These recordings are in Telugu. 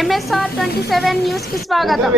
ఎంఎస్ఆర్ ట్వంటీ సెవెన్ న్యూస్కి స్వాగతం.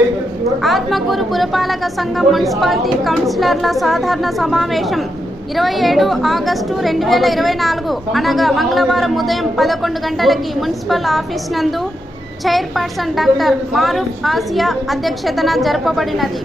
ఆత్మకూరు పురపాలక సంఘం మున్సిపాలిటీ కౌన్సిలర్ల సాధారణ సమావేశం ఇరవై ఏడు ఆగస్టు రెండు వేల ఇరవై నాలుగు అనగా మంగళవారం ఉదయం పదకొండు గంటలకి మున్సిపల్ ఆఫీస్ నందు చైర్పర్సన్ డాక్టర్ మారూఫ్ ఆసియా అధ్యక్షతన జరపబడినది.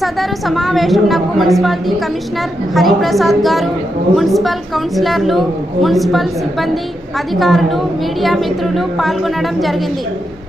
సదరు సమావేశంనకు మున్సిపాలిటీ కమిషనర్ హరిప్రసాద్ గారు మున్సిపల్ కౌన్సిలర్లు మున్సిపల్ సిబ్బంది అధికారులు మీడియా మిత్రులు పాల్గొనడం జరిగింది.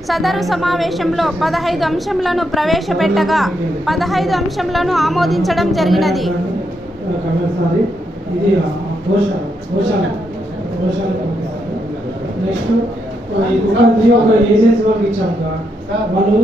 సదరు సమావేశంలో పదహైదు అంశంలను ప్రవేశపెట్టగా పదహైదు అంశంలను ఆమోదించడం జరిగినది. నెక్స్ట్ ఒక ఏజెన్సీ వాళ్ళకి ఇచ్చాము కదా, వాళ్ళు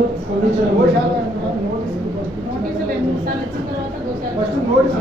ఫస్ట్ నోటీస్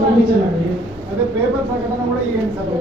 నోటీస్ అదే పేపర్ ప్రకటన కూడా ఇవ్వండి సార్.